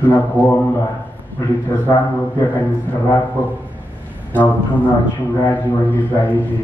tunakuomba zangu pia kanisa lako na utume wachungaji wengi zaidi,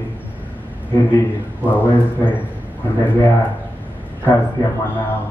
ili waweze kuendelea kazi ya mwanao.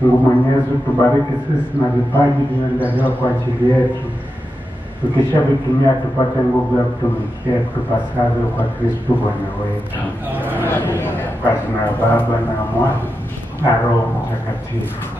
Mungu Mwenyezi, tubariki sisi na vipaji vinaendelewa kwa ajili yetu, tukishavitumia tupate nguvu ya kutumikia tupasavyo kwa Kristu Bwana wetu. Kwa jina ya Baba na Mwana na Roho Mtakatifu.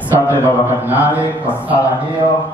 Asante Baba Kardinali kwa sala hiyo.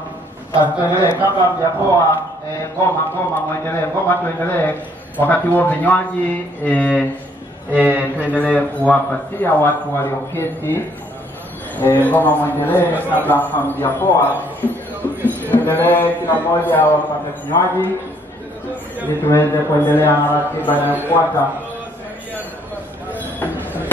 Tuendelee, kabla mjapoa eh, ngoma ngoma, mwendelee ngoma, tuendelee. Wakati huo vinywaji eh, eh, tuendelee kuwapatia watu walioketi ngoma, mwendelee kabla hamjapoa. Tuendelee, kila mmoja wapate vinywaji ili tuweze kuendelea na ratiba inayofuata.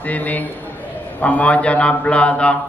Hamsini pamoja na brother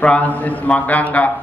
Francis Maganga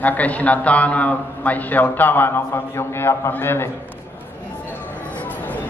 miaka ishirini na tano maisha ya utawa, naomba mjiongee hapa mbele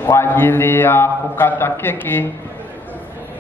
kwa ajili ya kukata keki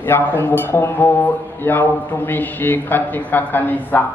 ya kumbukumbu ya utumishi katika kanisa.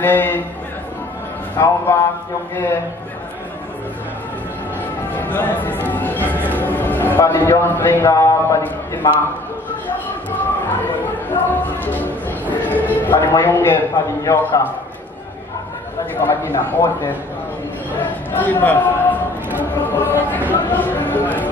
Wanajubilei, naomba mjiongee. Padre John Slinga, Padre Kisima, Padre Mwayunge, Padre Njoka, Padre kwa majina wote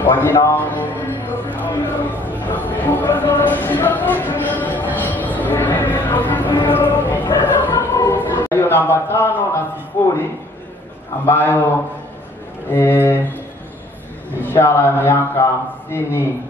kwa jina wangu hiyo namba tano na sifuri ambayo eh, ishara ya miaka hamsini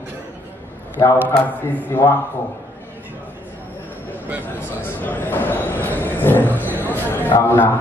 ya ukasisi wako. Eh, Hamna.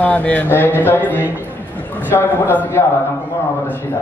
Amen. Eh, jitahidi ushawahi kuvuta sigara na kumwona unapata shida.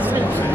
Asante.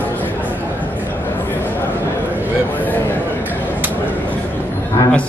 Eh, Nenda.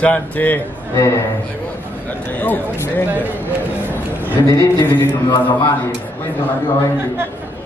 vibiliti vilitumiwa zamani, siku hizi unajua wengi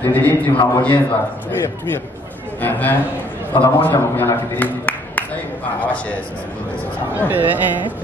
vibiliti mnabonyeza. Sasa moja na.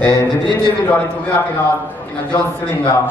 Eh, vibiliti hivi ndo walitumiwa kina kina John Slinger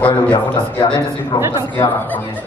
Kweli hujavuta sikia, lete sigara kuonyesha.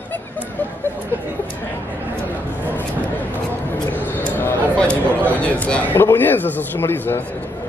Unabonyeza sasa ushamaliza.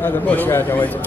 Hata Bosha ataweza.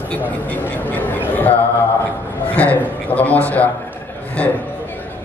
Ah, Kaka Mosha,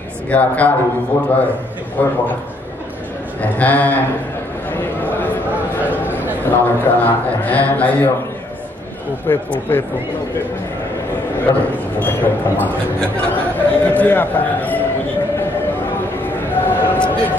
sigara kali ulivuta wewe, kuwepo. Ehe. Inaonekana ehe, na hiyo Upepo, upepo.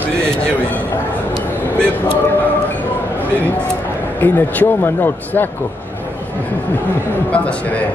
Yenyewe upepo Inachoma not zako. Pata sherehe.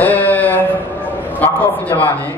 Eh, makofi jamani.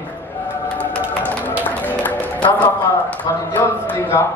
Sasa pa- Padre John Slinga,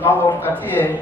naomba utukatie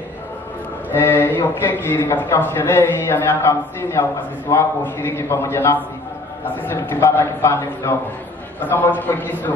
eh, hiyo keki ili katika sherehe hii ya miaka hamsini ya ukasisi wako ushiriki pamoja nasi na sisi tukipata kipande kidogo. Kama uchukue kisu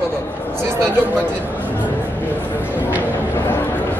baba sister njoo mpatie Unajua?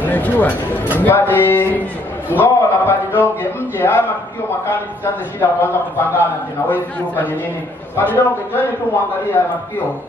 Padi Ngoo na Padi Donge mje, haya matukio mwakani, tusianze shida kuanza kupangana tena, wewe sijui ufanye nini. Padi Donge, twende tu muangalie haya matukio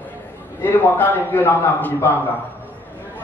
ili mwakani mjue namna ya kujipanga.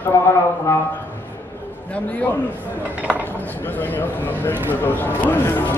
Kama kana kuna.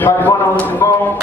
Padi Bona Ngoo,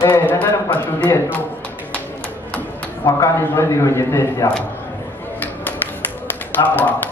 eh, nendeni mkashuhudie tu mwakani, zoezi liwe jepesi hapa hapo.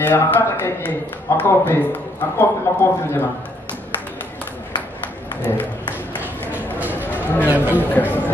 Eh, anakata keki, makofi, makofi, makofi jamani. Eh.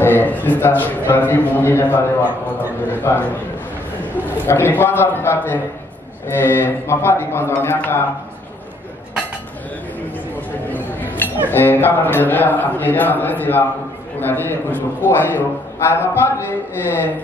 Eh, sista taratibu mwingine pale watoka mbele pale, lakini kwanza tupate eh, mapadi kwanza wa miaka eh, kama tujaendelea tujaendelea na zoezi la kunadili kuchukua hiyo. Haya mapadi eh,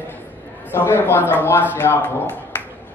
sogee kwanza mwashi hapo.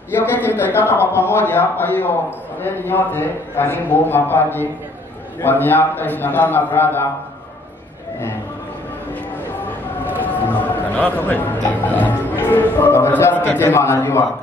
Hiyo keki mtaikata kwa pamoja, kwa hiyo sogeni nyote karibu mapaji wa miaka 25 na brother eh. Kitema anajua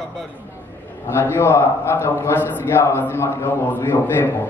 anajua hata ukiwasha sigara lazima kidogo uzuie upepo.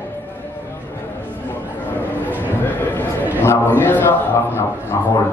Unabonyeza alafu na na hold.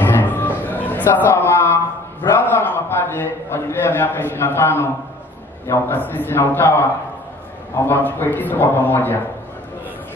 Ehe. Sasa ma brother na mapadre kwa jubilei ya miaka 25 ya ukasisi na utawa, naomba mchukue kisu kwa pamoja.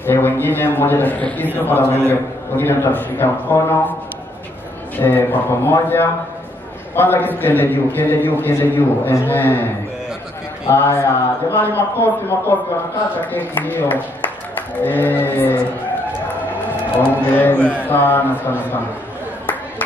E, wengine mmoja atashika kisu kwa wengine wengine mtamshika mkono eh, kwa pamoja. Kwanza kitu kiende juu, kiende juu, kiende juu. Ehe. Haya, jamani, makofi, makofi, wanakata keki hiyo. Hongereni sana sana sana.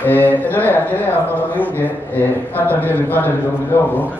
Eh, endelea endelea baba Mayunge, eh, hata vile vipande vidogo vidogo.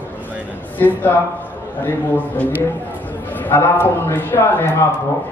Sister, karibu saidie, alafu mlishane hapo.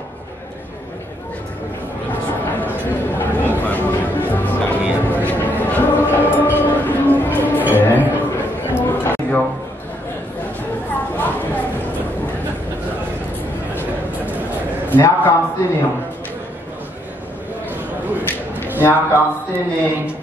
Eh, hivyo. Miaka hamsini. Miaka hamsini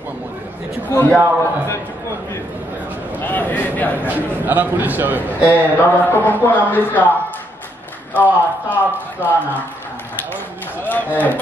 yao. Anakulisha wewe. eh, baba askofu mkuu anamlisha ah, safi sana. Eh,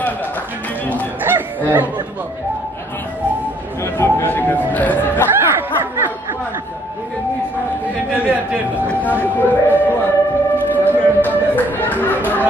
eh.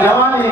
Jamani,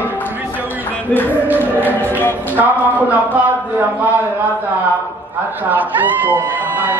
kama kuna padri ambaye labda hata huko ambaye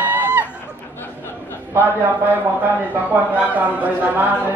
pale ambaye mwakani itakuwa miaka arobaini na nane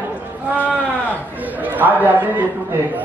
hadi abili tu keki.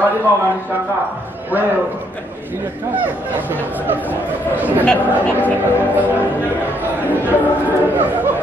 Malima, unanishangaa wewe.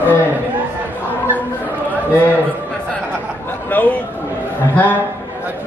Eh. Eh.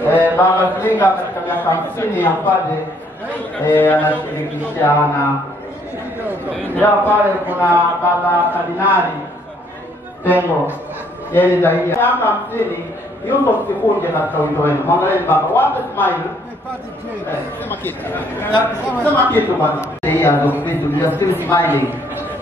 Eh, Baba Zlinga katika miaka hamsini ya padre eh, anashirikishana ya pale kuna baba kardinali tengo yeye zaidi ya miaka hamsini yuko msikunje katika wito wenu. Mwangalieni baba, wape smile. Eh, Sema kitu. Na- Sema kitu bwana. Years of wisdom, you are still smiling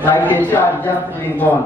like a child just being born.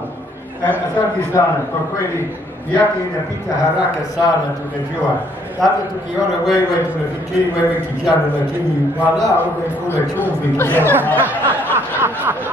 Asante sana kwa kweli, miaka inapita haraka sana, tunajua hata tukiona wewe tunafikiri wewe kijana, lakini umekula chumvi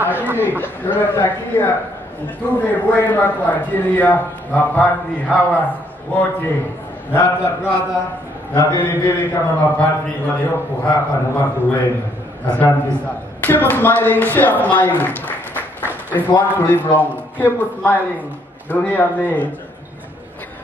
lakini tunatakia mtume wema kwa ajili ya mapadri hawa wote na hata brother na vile vile kama mapadri walioko hapa na watu wema. Asante sana. Keep smiling, smiling. If you want to live long, keep smiling. Hear me.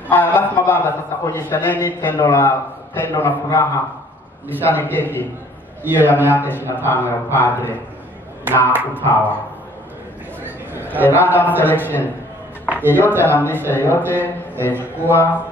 Haya basi mababa, sasa onyeshaneni tendo la tendo la furaha, nishani keki. Hiyo ya miaka ishirini na tano ya upadre na utawa. A random selection, yeyote anamlisha yeyote, yaichukua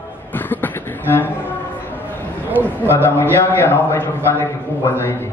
chukua mwingi yake anaomba hicho kipande kikubwa zaidi.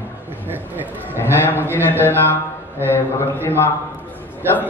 Ehe, mwingine tena eh, mzima just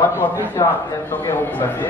watu wa picha eh, msogee huku basi.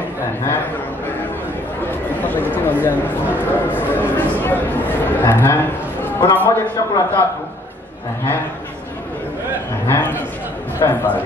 Kuna mmoja kisha kula tatu. Pale.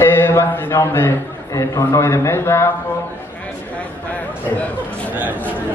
Eh, basi niombe eh, tuondoe ile meza hapo. Eh.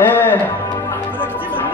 Eh,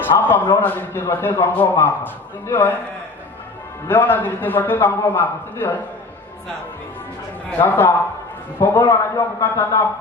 hapa mliona zilichezwa chezwa ngoma hapa, si ndio eh? Mliona zilichezwa chezwa ngoma hapa, si ndio eh? Sasa Mpogoro anajua kukata dafu.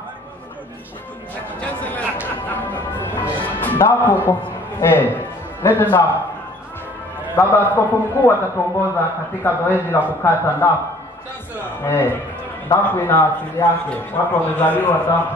Dafu. Eh, lete dafu. Baba Askofu Mkuu atatuongoza katika zoezi la kukata dafu. Eh, dafu ina asili yake, watu wamezaliwa dafu.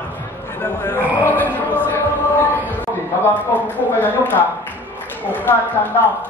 Baba Askofu Mkuu kanyanyuka kukata dafu.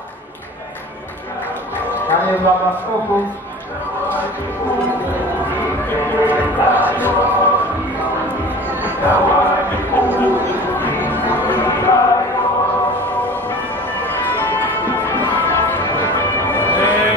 Kale Baba Askofu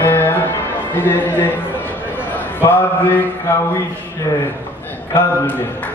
Eh, ile ile Padre Kawishe Kadle. Ah,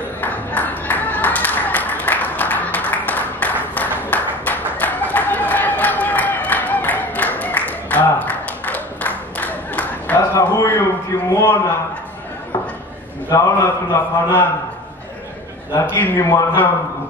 lakini mwanangu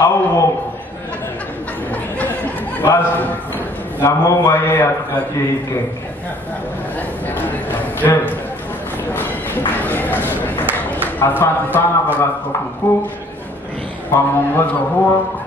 au uongo. Basi namwomba yeye atukatie hii keki. Asante sana Baba Askofu Mkuu kwa mwongozo huo.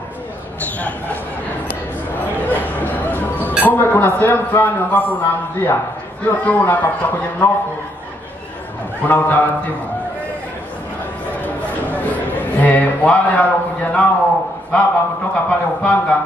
Kumbe kuna sehemu fulani ambapo unaanzia, sio tu unatafuta kwenye mnoko, kuna utaratibu. E, wale waliokuja nao baba kutoka pale Upanga,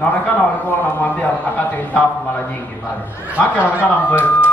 naonekana walikuwa wanamwambia akate itafu mara nyingi pale, maana anaonekana mzoefu.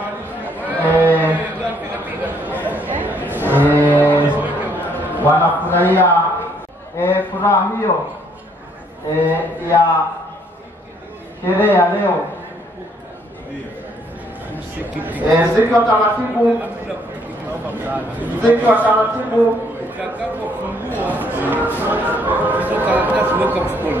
боком вспомнил.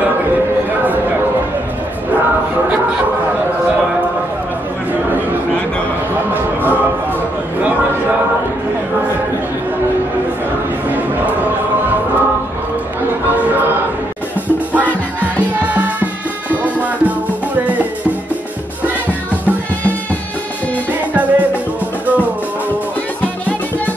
Я приеду, я приеду.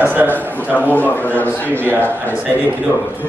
Sasa nitamwomba Brother Lusimbia anisaidie kidogo tu.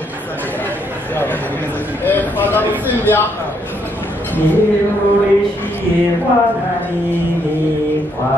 Nirudishie Bwana nini kwa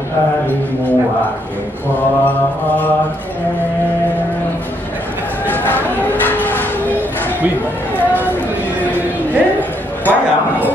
ukarimu wake kote. Eh, Kwaya mko?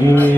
Nirudishie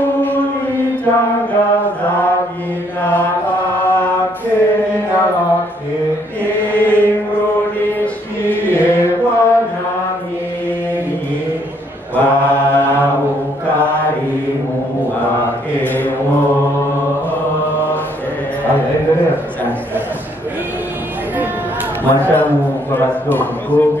Mwashamu wa Askofu Mkuu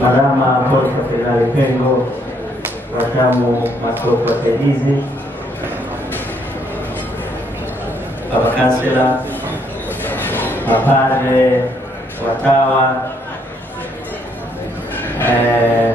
Marama Kosa Fedhali Pengo, Mhashamu Maskofu Wasaidizi, Baba Kansela, mapadre, watawa, eh,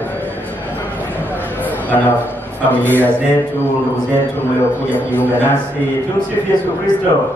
wana familia zetu, ndugu zetu mliokuja kujiunga nasi, tumsifu Yesu Kristo.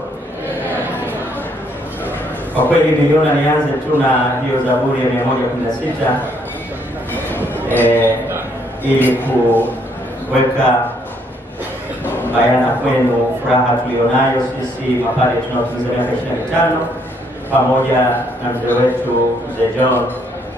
Kwa kweli niliona nianze tu na hiyo Zaburi ya 116 eh, ili kuweka bayana kwenu furaha tulionayo sisi mapadre tunaotimiza miaka ishirini na mitano pamoja na mzee wetu mzee John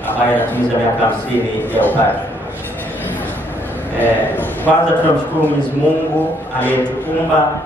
ambaye anatimiza miaka hamsini ya upadre. Eh, kwanza tunamshukuru Mwenyezi Mungu aliyetuumba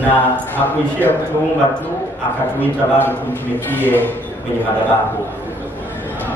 na hakuishia kutuumba tu, akatuita bado tumtumikie kwenye madhabahu.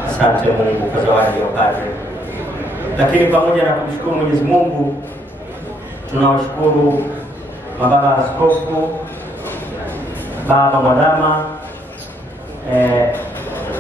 Asante Mungu kwa zawadi ya upadre. Lakini pamoja na kumshukuru Mwenyezi Mungu, tunawashukuru mababa askofu, baba mwadhama, eh,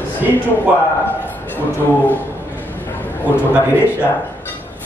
si tu kwa kutu kutubadilisha,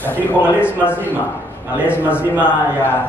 lakini kwa malezi mazima, malezi mazima ya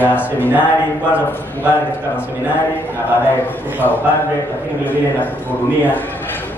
ya seminari, kwanza kutukubali katika maseminari na baadaye kutupa upande lakini vile vile na kutuhudumia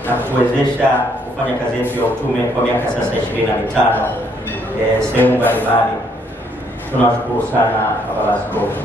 na kutuwezesha kufanya kazi yetu ya utume kwa miaka sasa ishirini na mitano eh, sehemu mbalimbali. Tunawashukuru sana baba askofu.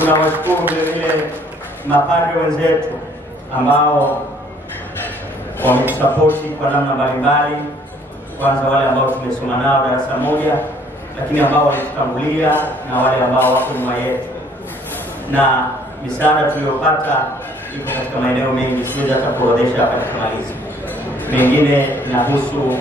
Tunawashukuru vile vile mapadre wenzetu ambao wametusapoti kwa namna mbalimbali, kwanza wale ambao tumesoma nao darasa moja lakini ambao walitutangulia na wale ambao wako nyuma yetu, na misaada tuliyopata iko katika maeneo mengi, siwezi hata kuorodhesha hapa nikimaliza. Mengine inahusu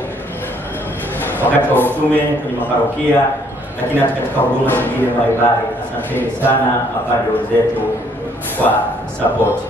wakati wa utume kwenye maparokia, lakini hata katika huduma zingine mbalimbali. Asanteni sana mapadri wenzetu kwa sapoti.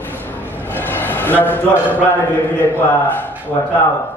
Tunatoa shukrani vilevile vile kwa watawa,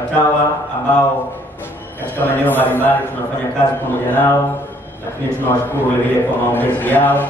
watawa ambao katika maeneo mbalimbali tunafanya kazi pamoja nao, lakini tunawashukuru vile vile kwa maombezi yao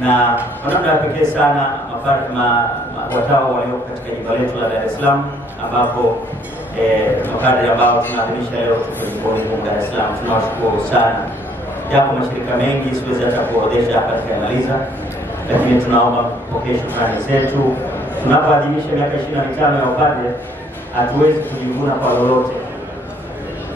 na kwa namna ya pekee sana watawa walioko katika jimbo letu la Dar es Salaam ambapo eh, mapadri ambao tunaadhimisha leo tuko jimboni Dar es Salaam, tunawashukuru sana. Yapo mashirika mengi, siwezi hata kuorodhesha hapa nikayamaliza, lakini tunaomba mpokee shukrani zetu. Tunapoadhimisha miaka ishirini na mitano ya upadre, hatuwezi kujivuna kwa lolote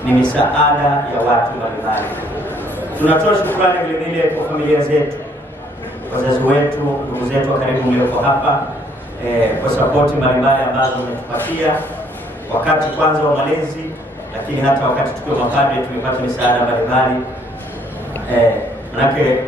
ni misaada ya watu mbalimbali. Tunatoa shukrani vile vile kwa familia zetu, wazazi wetu, ndugu zetu wa karibu mlioko hapa eh, kwa sapoti mbalimbali ambazo umetupatia wakati kwanza wa malezi, lakini hata wakati tukiwa mapadre tumepata misaada mbalimbali eh, manake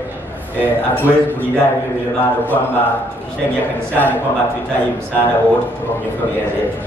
hatuwezi eh, kujidai vile vile bado kwamba tukishaingia kanisani kwamba hatuhitaji msaada wowote kutoka kwenye familia zetu.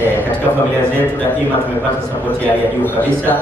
E, katika familia zetu daima tumepata sapoti ya hali ya juu kabisa,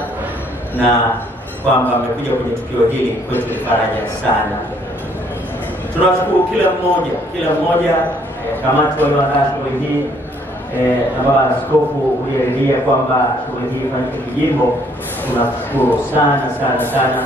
na kwamba amekuja kwenye tukio hili kwetu ni faraja sana. Tunashukuru kila mmoja kila mmoja e, kamati walioandaa shughuli hii e, baba askofu uliyeridhia kwamba shughuli hii ifanyike kijimbo. Tunashukuru sana sana sana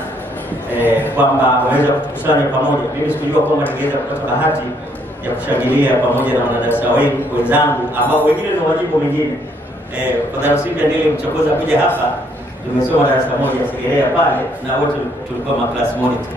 e, kwamba waweza kutukusanya pamoja. Mimi sikujua kwamba ningeweza kupata bahati ya kushangilia pamoja na wanadarasa wengi wenzangu ambao wengine ni wajibu mengine. Eh, Padre ndiye mchokoza kuja hapa, tumesoma darasa moja Segerea pale na wote tulikuwa ma class monitor.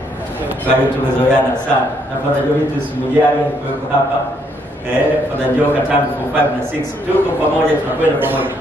Kwa hiyo tumezoeana sana. Na Padre Jovitus Mujali alikuwepo hapa. Eh, Padre Joka tangu form 5 na 6 tuko pamoja tunakwenda pamoja.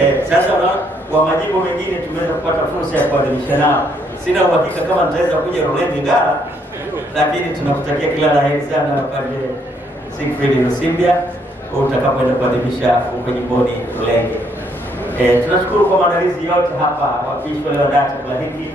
Eh, sasa na, kwa majibu mengine tumeweza kupata fursa ya kuadhimisha nao. Sina uhakika kama nitaweza kuja Rolendi Ngara, lakini tunakutakia kila la heri sana pale Siegfried Lusimbia utakapoenda kuadhimisha huko jimboni Ulenge. E, tunashukuru kwa maandalizi yote hapa, wapishi walioandaa chakula hiki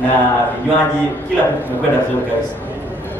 na vinywaji, kila kitu kimekwenda vizuri kabisa.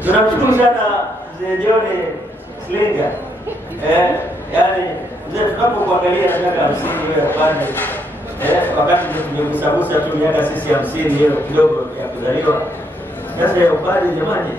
Tunamshukuru sana mzee John Slinga. Eh, yani mzee, tunapokuangalia na miaka hamsini ya upande eh, wakati tumegusagusa tu miaka sisi hamsini hiyo kidogo ya kuzaliwa, sasa ya ubali jamani,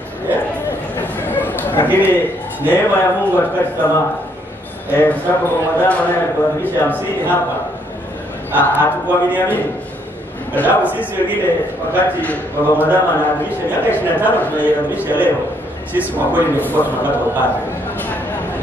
lakini neema ya Mungu hatukati tamaa. Eh, kwa sababu mwanadamu naye alikuadhimisha hamsini hapa. Hatukuaminia hatukuamini amini. Kwa sababu sisi wengine wakati baba mwanadamu anaadhimisha miaka ishirini na tano tunaiadhimisha leo, sisi kwa kweli ndio tulikuwa tunapata upate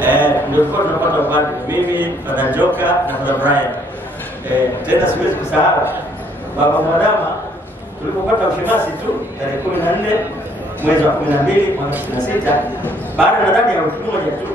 eh, ndio tulikuwa tunapata upadre, mimi Fadha Joka na Fadha Brian. Eh, tena siwezi kusahau baba tulipopata ushemasi tu tarehe kumi na nne mwezi wa kumi na mbili mwaka ishirini na sita baada nadhani ya wiki moja tu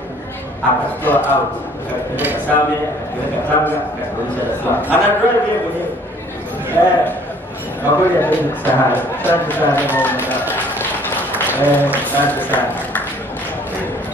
akatutoa out akatupeleka Same akatupeleka Tanga akatuonyesha Dar es Salaam. Ana drive yeye mwenyewe. Eh kwa kweli hatuwezi kusahau. Asante sana eh asante sana.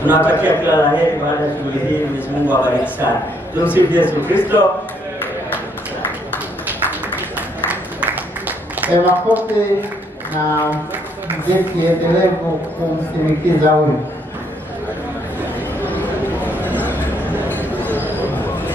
Tunawatakia kila la heri baada ya shughuli hii. Mwenyezi Mungu awabariki sana. Tumsifu Yesu Kristo E, makofi na mziki endelevu kumsimikiza huyu.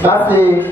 Basi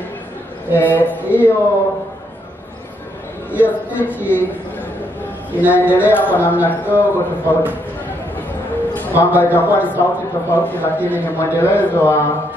eh, hiyo hiyo spichi inaendelea kwa namna kidogo tofauti, kwamba itakuwa ni sauti tofauti, lakini ni mwendelezo wa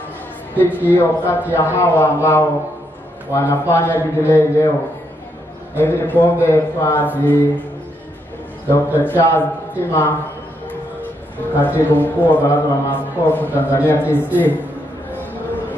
spichi hiyo kati ya hawa ambao wanafanya jubilei leo. Hivi nikuombe Padri Dr. Charles Tima, katibu mkuu wa Baraza la Maaskofu Tanzania TC,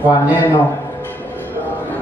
kwa neno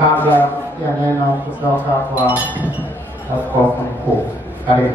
kabla ya kusikia neno kutoka kwa askofu mkuu. Karibu.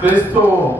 Kristo,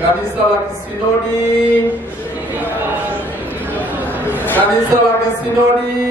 kanisa la kisinodi, kanisa la kisinodi.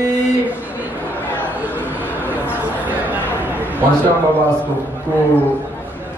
Mwashamba wa Askofu Mkuu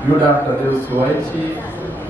Yuda Tadeus Waichi,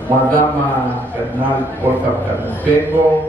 Mwadhama Kardinali Polycarp Mpengo,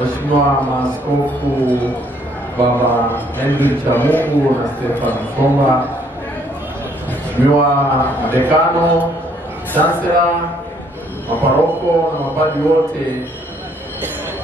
Waheshimiwa maaskofu Baba Henry Chamungu na Stefan Msomba, Mheshimiwa Madekano, chansela, maparoko na mapadi wote,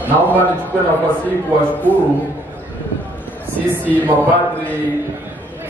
naomba nichukue nafasi hii kuwashukuru sisi mapadri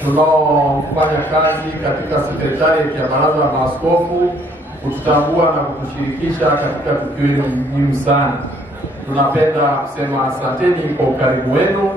tunaofanya kazi katika sekretarieti ya Baraza la Maaskofu kututambua na kutushirikisha katika tukio hili muhimu sana. Tunapenda kusema asanteni kwa ukaribu wenu.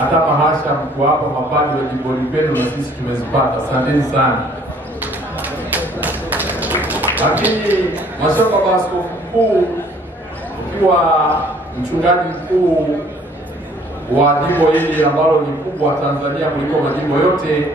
Hata mahasha mko hapa mapadri wa jimboni kwenu na sisi tumezipata, asanteni sana. Lakini Mhashamu Baba Askofu Mkuu, ukiwa mchungaji mkuu wa jimbo hili ambalo ni kubwa Tanzania kuliko majimbo yote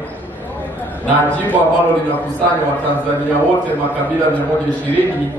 na jimbo ambalo linakusanya Watanzania wote makabila mia moja ishirini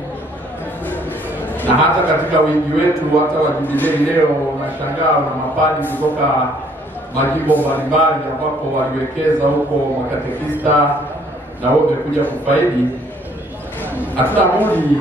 na hata katika wingi wetu hata wa leo unashangaa na mapadi kutoka majimbo mbalimbali ambapo waliwekeza huko makatekista na wao wamekuja kufaidi. Hatuna budi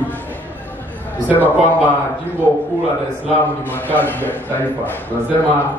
kusema kwamba jimbo kuu la Dar es Salaam ni makazi ya kitaifa. Tunasema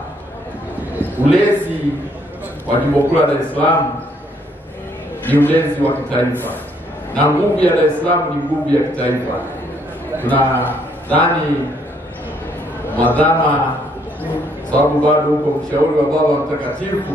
ulezi wa jimbo kuu la Dar es Salaam ni ulezi wa kitaifa, na nguvu ya Dar es Salaam ni nguvu ya kitaifa. Tunadhani madhama, sababu bado huko mshauri wa Baba Mtakatifu,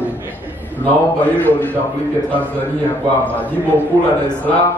tunaomba hilo litambulike Tanzania kwamba jimbo kuu la Dar es Salaam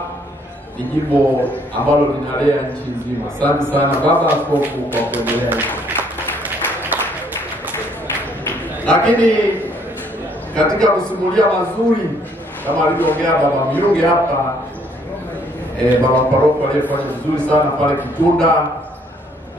ni jimbo ambalo linalea nchi nzima. Asante sana Baba Askofu kwa kuendelea hivi. Lakini katika kusimulia mazuri kama alivyoongea Baba Myunge hapa eh, Baba Paroko aliyefanya vizuri sana pale Kitunda,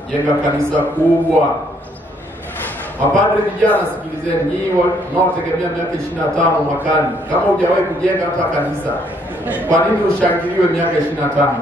jenga kanisa kubwa. Mapadre vijana, sikilizeni nyinyi mnaotegemea miaka ishirini na tano mwakani, kama hujawahi kujenga hata kanisa, kwa nini ushangiliwe miaka ishirini na tano?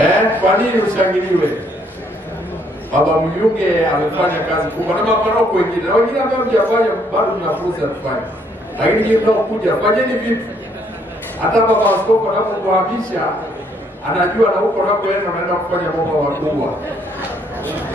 Eh, kwa nini ushangiliwe? Baba Mnyunge amefanya kazi kubwa na maparoko wengine na wengine ambao mjafanya bado mna fursa ya kufanya, lakini nyinyi mnaokuja fanyeni vitu. Hata baba askofu anapokuhamisha anajua na huko unakoenda unaenda kufanya mambo makubwa.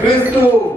Kristo.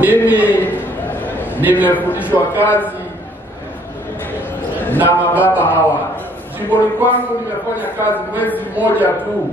Mimi nimefundishwa kazi na mababa hawa. Jimboni kwangu nimefanya kazi mwezi mmoja tu.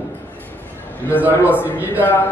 Nimezaliwa Singida,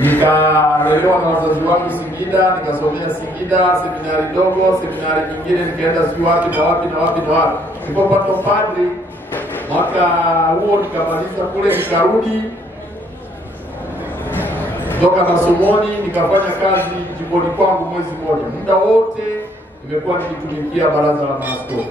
nikalelewa na wazazi wangu Singida, nikasomea Singida, seminari dogo, seminari nyingine nikaenda sijui wapi na wapi na wapi na wapi. Nilipopata padri mwaka huo nikamaliza kule, nikarudi toka masomoni nikafanya kazi jimboni kwangu mwezi mmoja. Muda wote nimekuwa nikitumikia baraza la maaskofu,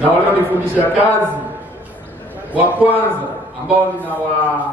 na walionifundisha kazi wa kwanza ambao ninawa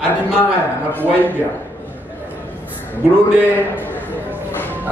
adimaya na kuwaiga. Mgrunde,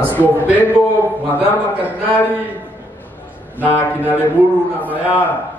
Askofu Pengo, Mwadhama Kardinali na kinaleburu na Mayara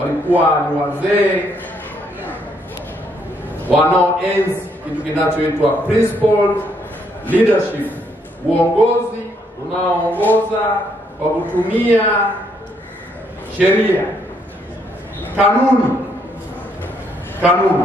walikuwa ni wazee wanaoenzi kitu kinachoitwa principle leadership, uongozi unaoongoza kwa kutumia sheria, kanuni, kanuni,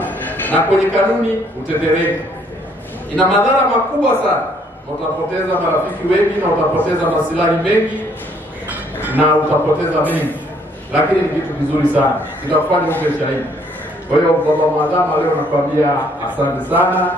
na kwenye kanuni utetereki. Ina madhara makubwa sana, na utapoteza marafiki wengi na utapoteza masilahi mengi na utapoteza mengi, lakini ni kitu kizuri sana, kitakufanya uwe shahidi. Kwa hiyo baba mwadhama, leo nakwambia asante sana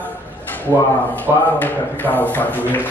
kwa mfano katika upande wetu,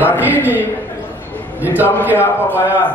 lakini nitamke hapa bayani,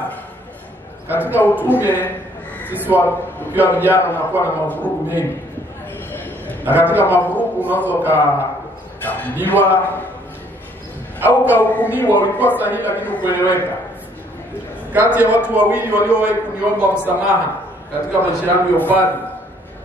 katika utume sisi wa- tukiwa vijana unakuwa na mavurugu mengi, na katika mavurugu unaweza ukakabiliwa au ukahukumiwa ulikuwa sahihi, lakini ukueleweka kati ya watu wawili waliowahi kuniomba msamaha katika maisha yangu ya ufadhi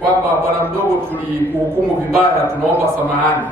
kwamba bwana mdogo, tulikuhukumu vibaya, tunaomba samahani,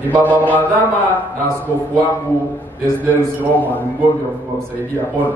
ni baba mwadhama na askofu wangu Desiderius Roma, ni mgonjwa, kumsaidia pole.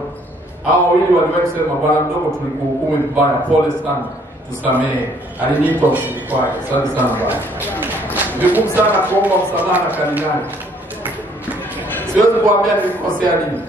Hao wawili waliwahi kusema, bwana mdogo, tulikuhukumu vibaya, pole sana, tusamehe. Alinipa ofisini wake. Asante sana bwana. Vigumu sana kuomba msamaha na kardinali, siwezi kuambia nilikosea nini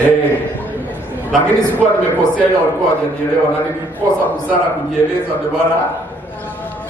Eh, lakini sikuwa nimekosea, ila walikuwa hawajanielewa na nilikosa busara kujieleza, ndio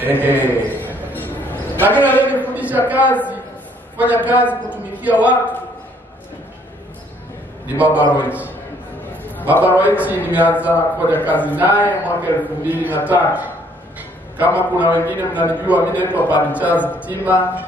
Eh eh. Lakini aliyenifundisha kazi, kufanya kazi, kutumikia watu ni Baba roeti Baba roeti nimeanza kufanya kazi naye mwaka elfu mbili na tatu. Kama kuna wengine mnanijua, mimi naitwa Padre Kitima.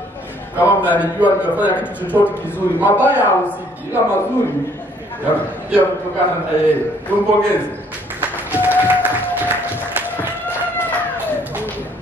Kama mnanijua, nimefanya kitu chochote kizuri, mabaya hahusiki, ila mazuri ya kutokana na yeye. Tumpongeze.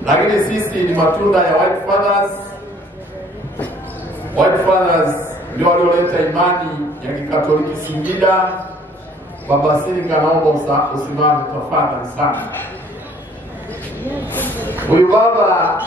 Lakini sisi ni matunda ya White Fathers. Fathers ndio walioleta imani ya Kikatoliki Singida. Baba Silinga, naomba usimame tafadhali sana. Huyu baba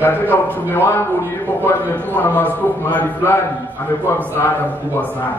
katika utume wangu nilipokuwa nimetumwa na maaskofu mahali fulani, amekuwa msaada mkubwa sana.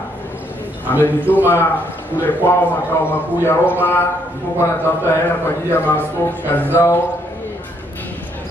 Amenituma kule kwao makao makuu ya Roma, nilipokuwa natafuta hela kwa ajili ya maaskofu kazi zao,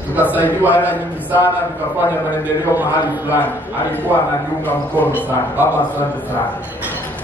tukasaidiwa hela nyingi sana, tukafanya maendeleo mahali fulani. Alikuwa ananiunga mkono sana. Baba, asante sana.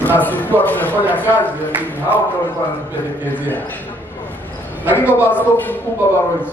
Na sikuwa tumefanya kazi, lakini hao ndio walikuwa wanatupendekezea. Lakini baba askofu mkuu, baba Royce,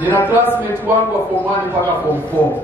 nina classmate wangu wa form 1 mpaka form 4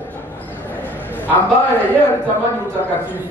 ambaye yeye alitamani utakatifu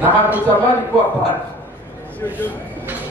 na hakutamani kuwa padri.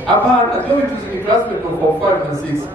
Hapana, Jovitus ni classmate of form 5 na 6.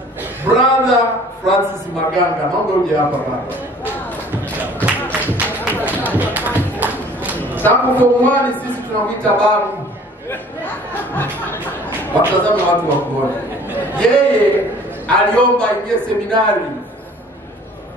Brother Francis Maganga, naomba uje hapa baba. Tangu form 1 sisi tunamuita babu. Watazame watu wa kuona. Yeye aliomba ingie seminari,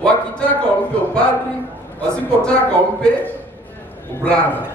wakitaka wampe upadri, wasipotaka wampe ubrother,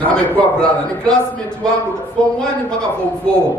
na amekuwa brother. Ni classmate wangu form 1 mpaka form 4,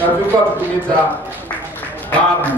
na tulikuwa tukimwita babu,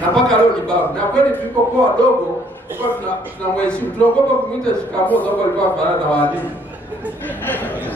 na mpaka leo ni babu. Na kweli tulipokuwa wadogo tulikuwa tuna- tunamheshimu, tunaogopa kumwita shikamoo sababu alikuwa afanana na waalimu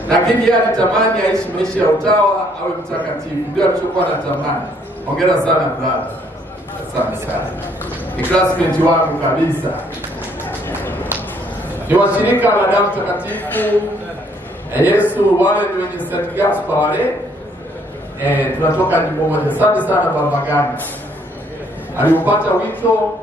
lakini yeye alitamani aishi maisha ya utawa, awe mtakatifu, ndio alichokuwa anatamani. Hongera sana brother, asante sana. Ni classmate wangu kabisa, ni washirika wa damu takatifu Yesu wale ni wenye St. Gaspar wale eh, tunatoka jimbo moja. Asante sana baba Gani aliupata wito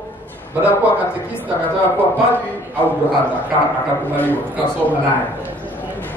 baada ya kuwa katekista, akataka kuwa padri au johana, aka- akakubaliwa, tukasoma naye.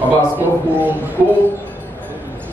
Baba Askofu Mkuu,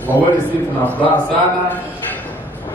kwa kweli sisi tuna furaha sana,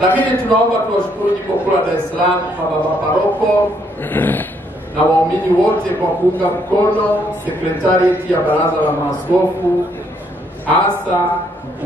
lakini tunaomba tuwashukuru jimbo kuu la Dar es Salaam na baba paroko na waumini wote kwa kuunga mkono sekretarieti ya baraza la maaskofu hasa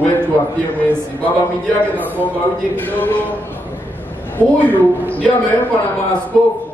wetu wa PMS Baba Mwijage, na kuomba uje kidogo. Huyu ndiye amewekwa na maaskofu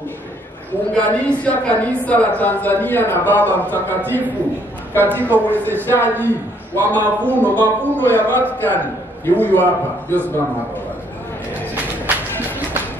kuunganisha kanisa la Tanzania na Baba Mtakatifu katika uwezeshaji wa mavuno. Mavuno ya Vatican ni huyu hapa, ndio simama hapa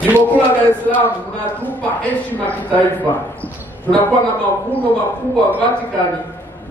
Jimbo kuu la Dar es Salaam heshima kitaifa, tunakuwa na mavuno makubwa Vatikani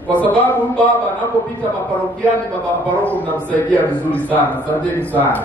kwa sababu baba anapopita maparokiani, baba paroko mnamsaidia vizuri sana. Asanteni sana.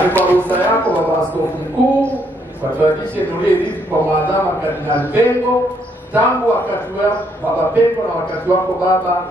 Ani kwa ruhusa yako baba askofu mkuu, kwa tradition uliyerithi kwa maadama Kardinali Pengo tangu wakati wa baba Pengo na wakati wako baba,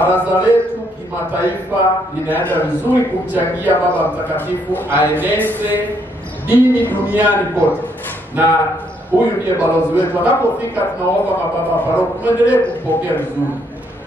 baraza letu kimataifa linaenda vizuri kumchangia baba mtakatifu aeneze dini duniani kote, na huyu ndiye balozi wetu. Anapofika tunaomba mababa paroko mwendelee kumpokea vizuri,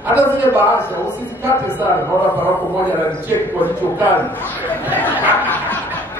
hata zile bahasha usizikate sana. Naona paroko mmoja ananicheki kwa jicho kali.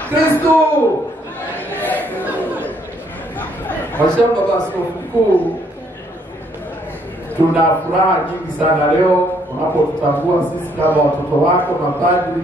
Kristo Mhashamu Baba Askofu Mkuu, tuna furaha nyingi sana leo unapotutambua sisi kama watoto wako mapadri,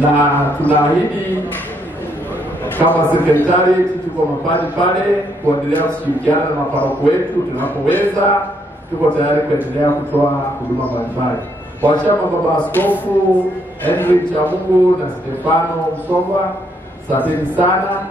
na tunaahidi kama sekretarieti, tuko mapadri pale kuendelea kushirikiana na maparoko wetu tunapoweza. Tuko tayari kuendelea kutoa huduma mbalimbali. Washama Baba Askofu Henry Chamungu na Stefano Msomba, asanteni sana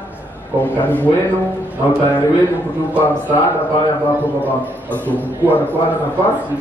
kwa ukarimu wenu na utayari wenu kutupa msaada pale ambapo baba mkuu anakuwa nafasi,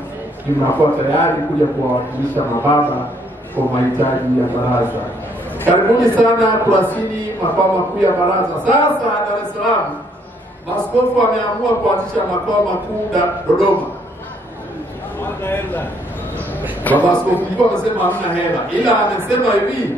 mnakuwa tayari kuja kuwawakilisha mababa kwa mahitaji ya baraza. Karibuni sana Kurasini, makao makuu ya baraza. Sasa Dar es Salaam, maaskofu wameamua kuanzisha makao makuu Dodoma. Baba amesema hamna hela, ila amesema hivi,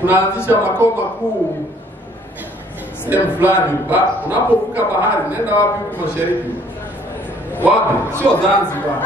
tunaanzisha makao makuu sehemu fulani. Ba- Unapovuka bahari, nenda wapi huku mashariki? Wapi? Sio Zanzibar.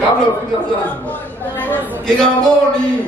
Kabla ufika Zanzibar, Kigamboni.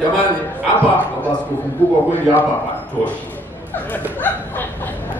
Jamani, hapa baba askofu mkuu, kwa kweli hapa hapatoshi.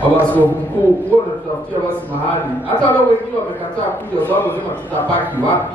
Baba askofu mkuu, huo tutafutia basi mahali. Hata leo wengine wamekataa kuja, sababu sema tutapaki wapi?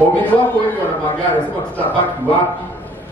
Waumini wako wengi wana magari, sema tutapaki wapi?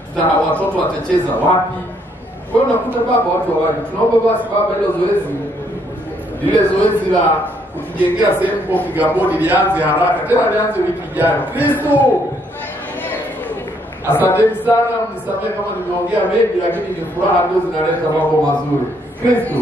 Tuta, watoto watacheza wapi? Kwa hiyo unakuta baba, watu wawaji Tunaomba basi baba, ile zoezi lile zoezi la kutujengea sehemu kwa Kigamboni lianze haraka, tena lianze wiki ijayo. Kristo, asanteni sana, mnisamehe kama nimeongea mengi, lakini ni furaha ndio zinaleta mambo mazuri. Kristo.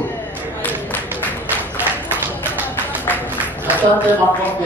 Asante makofi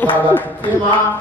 kwa Baba Kitima.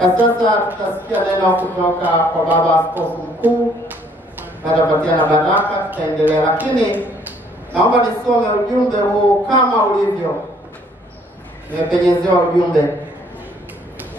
Na sasa tutasikia neno kutoka kwa Baba Askofu Mkuu, atapatia na baraka, tutaendelea, lakini naomba nisome ujumbe huu kama ulivyo. Nimepenyezewa ujumbe,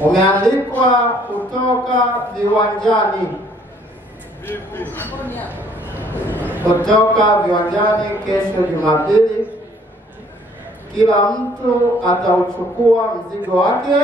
umeandikwa kutoka viwanjani kutoka viwanjani kesho Jumapili. Kila mtu atauchukua mzigo wake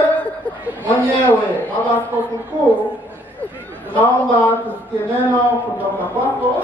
mwenyewe. Baba Askofu Mkuu, tunaomba tusikie neno kutoka kwako.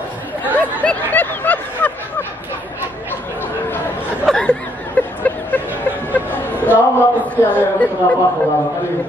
Tunaomba kusikia neno kutoka kwako baba, karibu.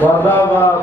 Kwa Baba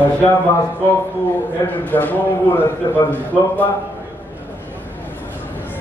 Washama Askofu Henry Chamungu na Stefan Msomba,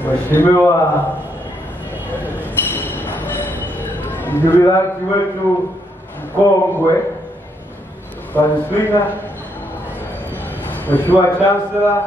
Mheshimiwa mjubilati wetu mkongwe Panswina, Mheshimiwa Chancellor,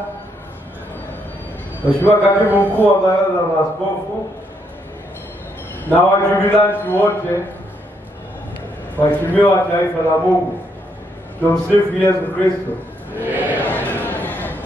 Mheshimiwa Katibu Mkuu wa Baraza la Maaskofu na wajubilanti wote, waheshimiwa taifa la Mungu, tumsifu Yesu Kristo.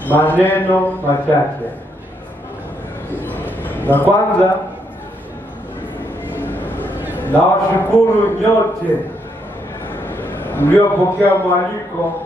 Maneno machache. La kwanza nawashukuru nyote mliopokea mwaliko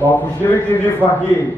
wa kushiriki dhifa hii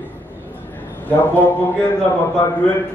ya kuwapongeza mabadi wetu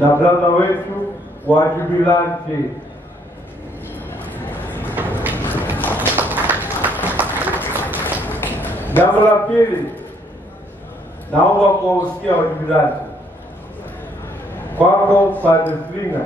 na braza wetu wa jubilanti. Jambo la pili, naomba kuwahusikia wajubilanti kwako Padre Slinga,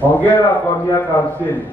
hongera kwa miaka hamsini.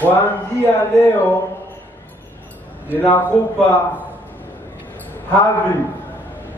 Kuanzia leo ninakupa hadhi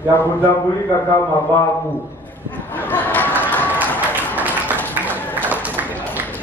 ya kutambulika kama babu.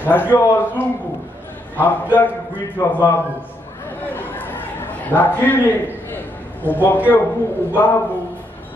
Najua wazungu hamtaki kuitwa babu, lakini upokee huu ubabu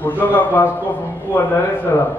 kutoka kwa askofu mkuu wa Dar es Salaam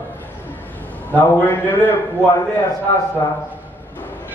na uendelee kuwalea sasa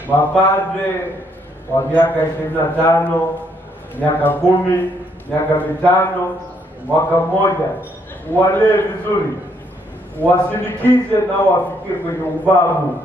mapadre wa miaka ishirini na tano miaka kumi miaka mitano mwaka mmoja, uwalee vizuri, wasindikize nao wafikie kwenye ubabu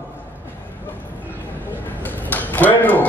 kwenu.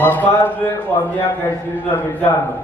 Mapadre wa miaka ishirini na mitano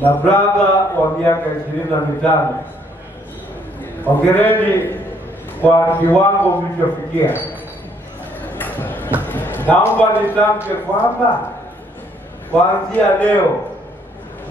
na brother wa miaka ishirini na mitano hongereni kwa kiwango mlichofikia. Naomba nitamke kwamba kuanzia leo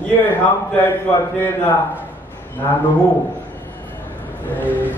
nyiwe hamtaitwa tena na ndugu e,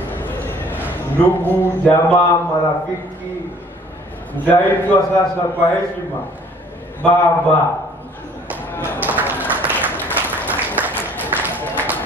ndugu jamaa, marafiki, mtaitwa sasa kwa heshima baba.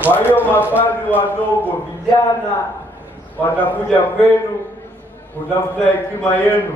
Kwa hiyo mapadri wadogo, vijana watakuja kwenu kutafuta hekima yenu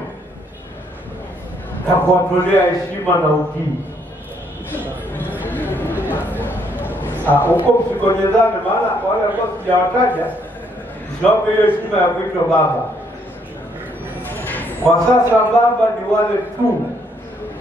na kuwatolea heshima na utii. Ah, huko msikonyezane, maana kwa wale ambao sijawataja msiwape hiyo heshima ya kuitwa baba. Kwa sasa baba ni wale tu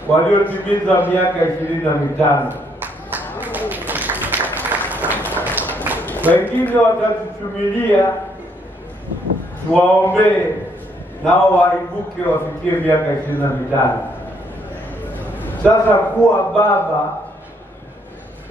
waliotimiza miaka ishirini na mitano. Wengine watatutumilia tuwaombee nao waibuke wafikie miaka ishirini na mitano. Sasa kuwa baba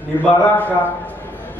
ni baraka,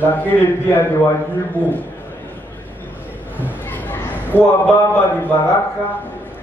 lakini pia ni wajibu. Kuwa baba ni baraka,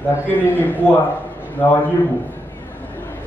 lakini ni kuwa na wajibu.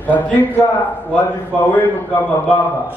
Katika wadhifa wenu kama baba,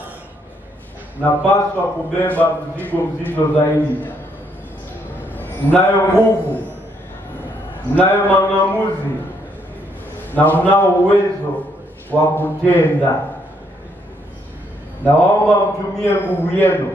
napaswa kubeba mzigo mzito zaidi. Mnayo nguvu, mnayo mang'amuzi na mnao uwezo wa kutenda. Nawaomba mtumie nguvu yenu,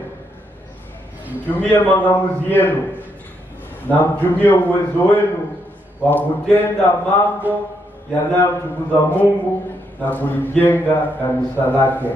mtumie mang'amuzi yenu na mtumie uwezo wenu wa kutenda mambo yanayomtukuza Mungu na kulijenga kanisa lake.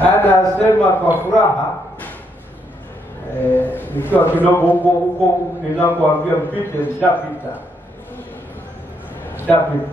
Anasema kwa furaha eh, nikiwa kidogo huko huko ninakoambia mpite, nishapita nishapita.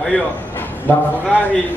Kwa hiyo nafurahi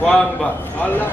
kwamba ala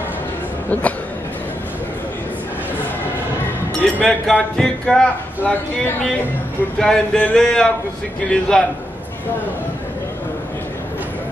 imekatika, lakini tutaendelea kusikilizana.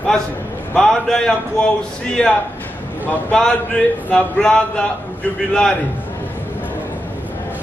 Basi baada ya kuwahusia mapadri na brother mjubilari,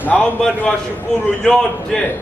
naomba niwashukuru nyote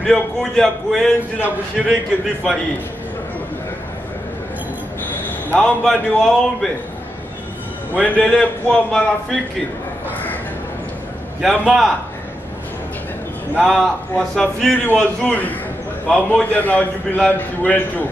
mliokuja kuenzi na kushiriki dhifa hii. Naomba niwaombe muendelee kuwa marafiki, jamaa na wasafiri wazuri pamoja na wajubilanti wetu.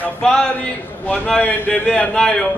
Safari wanayoendelea nayo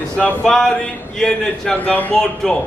ni safari yenye changamoto,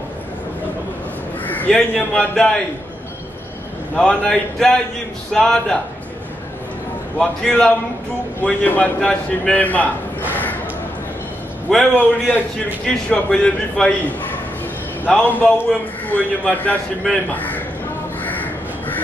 yenye madai, na wanahitaji msaada wa kila mtu mwenye matashi mema. Wewe uliyeshirikishwa kwenye vifa hii, naomba uwe mtu wenye matashi mema,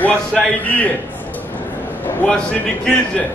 uwasaidie, uwasindikize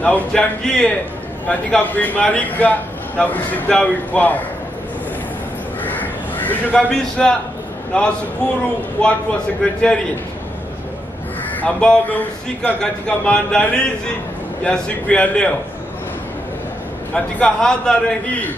na uchangie katika kuimarika na kusitawi kwao. Mwisho kabisa, na washukuru watu wa secretariat ambao wamehusika katika maandalizi ya siku ya leo. Katika hadhara hii,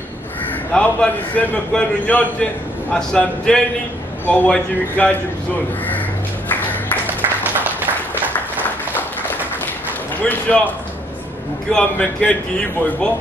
naomba niseme kwenu nyote asanteni kwa uwajibikaji mzuri. Mwisho, mkiwa mmeketi hivyo hivyo,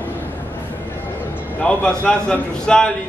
naomba sasa tusali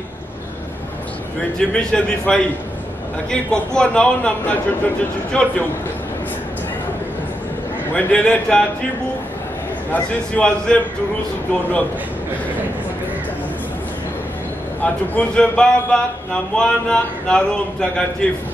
tuhitimishe dhifa hii, lakini kwa kuwa naona mna chochote chochote huko, mwendelee taratibu, na sisi wazee mturuhusu tuondoke. Atukuzwe Baba na Mwana na Roho Mtakatifu.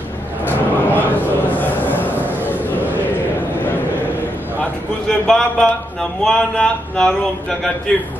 Atukuzwe Baba na Mwana na Roho Mtakatifu.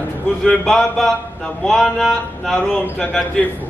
Atukuzwe Baba na Mwana na Roho Mtakatifu.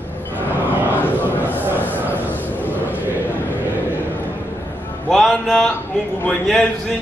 Bwana Mungu Mwenyezi,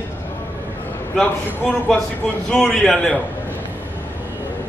tunakushukuru kwa siku nzuri ya leo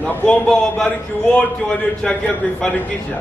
na kuomba wabariki wote waliochangia kuifanikisha,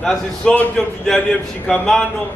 nasi sote utujalie mshikamano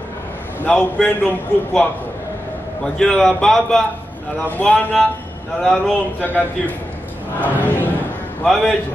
na upendo mkuu kwako, kwa jina la Baba na la Mwana na la Roho Mtakatifu. Waweja